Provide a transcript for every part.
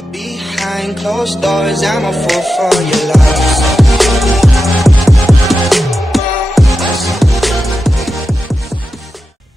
But behind closed doors, I'm a fool for your love.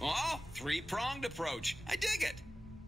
Oh, three-pronged approach. I dig it.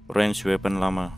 range weapon llama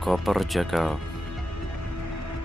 Copper Jackal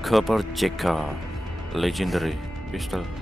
Copper Jackal Legendary. Pistol